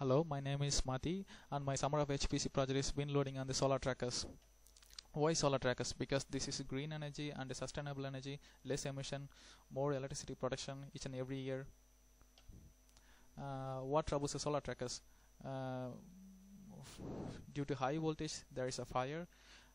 Hello, my name is Mathi and my summer of HPC project is wind loading on the solar trackers. Why solar trackers? Because this is green energy and sustainable energy, less emission, more electricity production each and every year. Uh, what troubles the solar trackers? Uh, due to high voltage, there is a fire,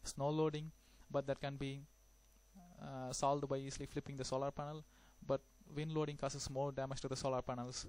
snow loading, but that can be uh, solved by easily flipping the solar panel. But wind loading causes more damage to the solar panels.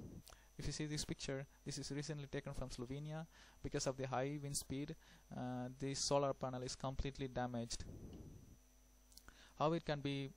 If you see this picture, this is recently taken from Slovenia. Because of the high wind speed, uh, this solar panel is completely damaged. How it can be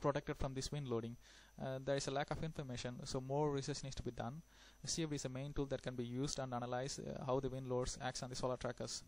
protected from this wind loading? Uh, there is a lack of information, so more research needs to be done. CFD is a main tool that can be used and analyze uh, how the wind loads acts on the solar trackers.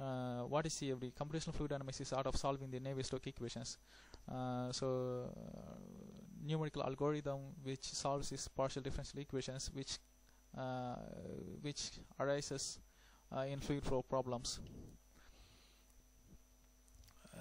Uh, what is CFD? Computational fluid dynamics is art of solving the Navier-Stokes equations. Uh, so, uh, numerical algorithm which solves these partial differential equations, which uh, which arises uh, in fluid flow problems.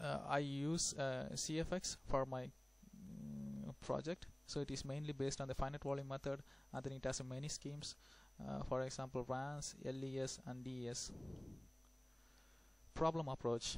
Uh, I use CFX for my mm, project, so it is mainly based on the finite volume method, and then it has many schemes. for example, RANS, LES, and DES problem approach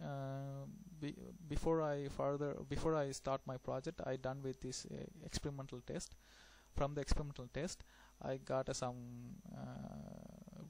uh, be before I further before I start my project I done with this uh, experimental test. From the experimental test I got uh, some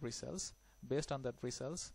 results. Based on that results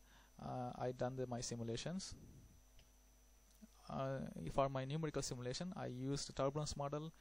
I done the, my simulations. Uh, for my numerical simulation I used turbulence model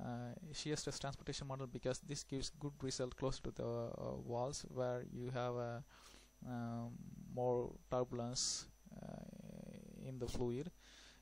uh, shear stress transportation model because this gives good result close to the uh, walls where you have a um, more turbulence uh, in the fluid.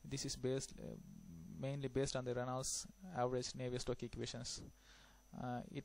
This is based uh, mainly based on the Reynolds average Navier-Stokes equations. Uh, it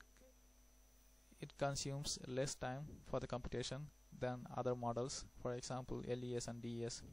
it consumes less time for the computation than other models for example LES and DES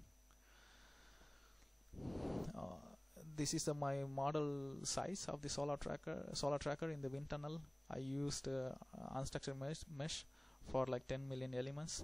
uh, this is the, my model size of the solar tracker solar tracker in the wind tunnel. I used uh, unstructured mesh, mesh for like 10 million elements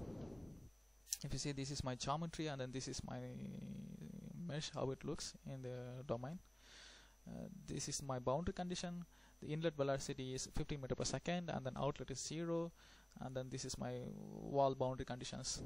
if you see this is my geometry and then this is my mesh how it looks in the domain. Uh, this is my boundary condition. The inlet velocity is 15 meter per second and then outlet is zero and then this is my wall boundary conditions.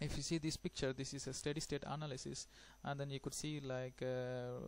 If you see this picture this is a steady state analysis and then you could see like uh,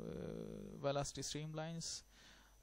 velocity streamlines.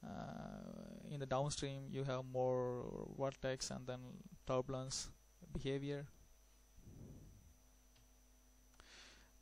Uh, in the downstream you have more vortex and then turbulence behavior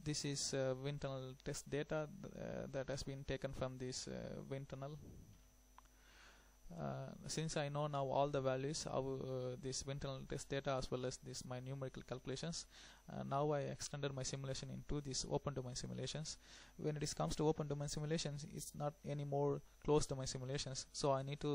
this is uh, wind tunnel test data th uh, that has been taken from this uh, wind tunnel. Uh, since I know now all the values of uh, this wind tunnel test data as well as this my numerical calculations uh, now I extended my simulation into these open domain simulations. When it is comes to open domain simulations it's not anymore closed domain simulations. So I need to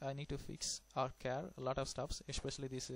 I need to fix or care a lot of stuffs especially this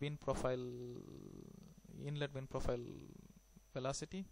wind profile inlet wind profile velocity.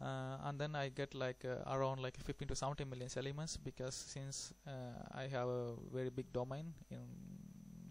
Uh, and then I get like uh, around like 15 to 70 million elements because since uh, I have a very big domain in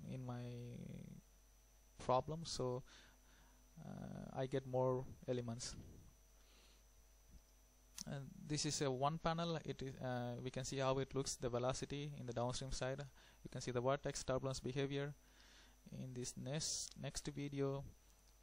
in my problem so I get more elements. And this is a one panel. It is uh, we can see how it looks the velocity in the downstream side. You can see the vortex turbulence behavior in this next next video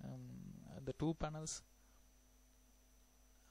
um, the two panels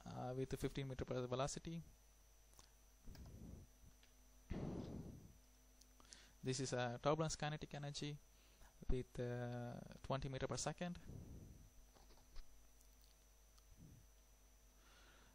uh, with 15 meter per velocity. This is a turbulence kinetic energy with uh, 20 meter per second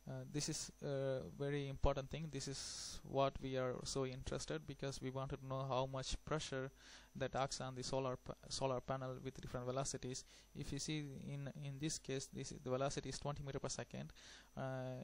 Uh, this is a very important thing. This is what we are so interested because we wanted to know how much pressure that acts on the solar solar panel with different velocities. If you see in in this case this is the velocity is 20 meter per second. Uh,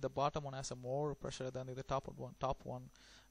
the bottom one has a more pressure than the top one top one.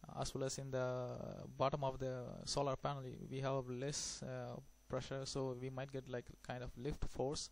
Uh, as well as in the bottom of the solar panel we have less uh, pressure so we might get like kind of lift force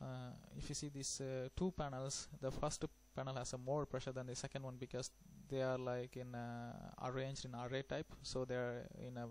uh, if you see these uh, two panels the first panel has a more pressure than the second one because they are like in uh, arranged in array type. So they're in a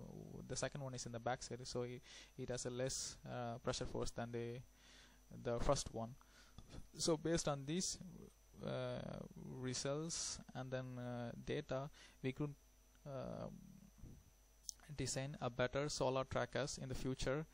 the second one is in the back side so it, it has a less uh, pressure force than the the first one. So based on these uh, results and then uh, data we could design a better solar trackers in the future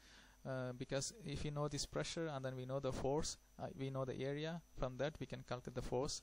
uh, because if you know this pressure and then we know the force uh, we know the area from that we can calculate the force.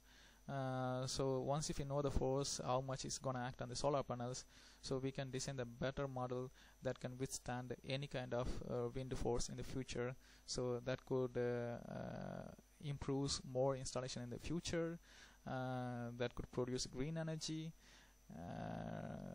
Uh, so once if you know the force how much is gonna act on the solar panels so we can design the better model that can withstand any kind of uh, wind force in the future. So that could uh, improve more installation in the future. That could produce green energy.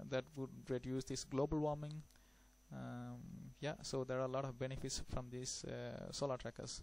That would reduce this global warming. Um, yeah so there are a lot of benefits from these uh, solar trackers.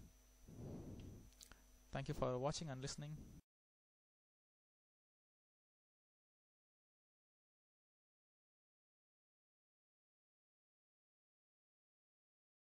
Thank you for watching and listening